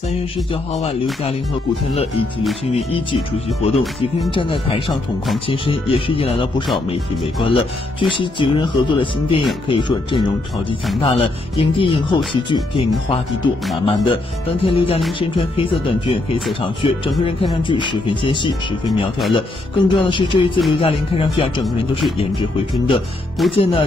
三月十九号晚，刘嘉玲和古天乐以及刘青云一起出席活动，几个人站在台上同框现身，也是引来了不少媒体围观了。据悉，几个人合作的新电影可以说阵容超级强大了，影帝影后齐聚，电影的话题度满满的。当天，刘嘉玲身穿黑色短裙、黑色长靴，整个人看上去十分纤细，十分苗条了。更重要的是，这一次刘嘉玲看上去啊，整个人都是颜值回春的，不见得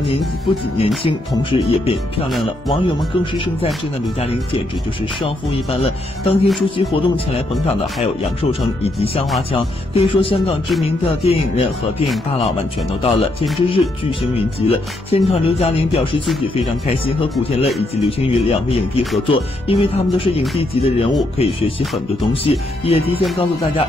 年纪不仅年轻，同时也变漂亮了。网友们更是盛赞这样的刘嘉玲简直就是少妇一般了。当天出席活动前来捧场的还有杨受成以及向华强，可以说香港知名的电影人和电影大佬们全都到了，简直是巨星云集了。现场刘嘉玲表示自己非常开心和古天乐以及刘青云两位影帝合作，因为他们都是影帝级的人物，可以学习很多东西。也提前告诉大家，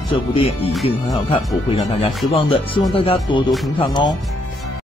这部电影一定很好看，不会让大家失望的，希望大家多多捧场哦。